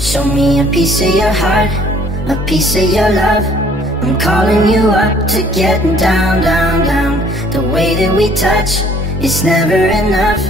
Show me a piece of your heart, a piece of your love. I'm calling you up to get down, down, down. The way that we touch, it's never enough.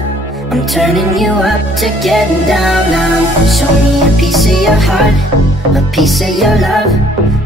I'm turning you up to get down, down. Show me a piece of your heart, a piece of your love.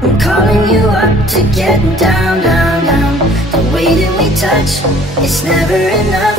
I'm calling you up to get down, down, down. The way that we touch, it's never enough.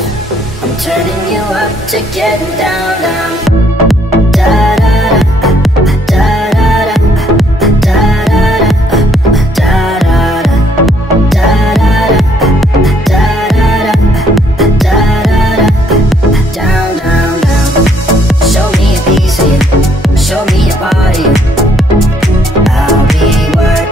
I'm turning you up to getting down, down.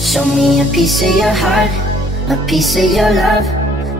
Show me a piece of your heart, a piece of your love.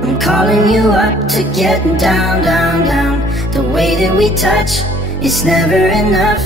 I'm calling you up to get down, down, down. The way that we touch, it's never enough.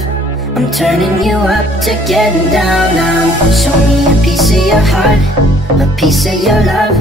I'm turning you up to get down, down. Show me a piece of your heart, a piece of your love.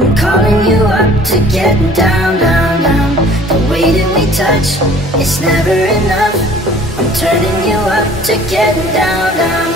I'm calling you up to get down, down, down. The way that we touch, it's never enough. I'm turning you up to get down, down.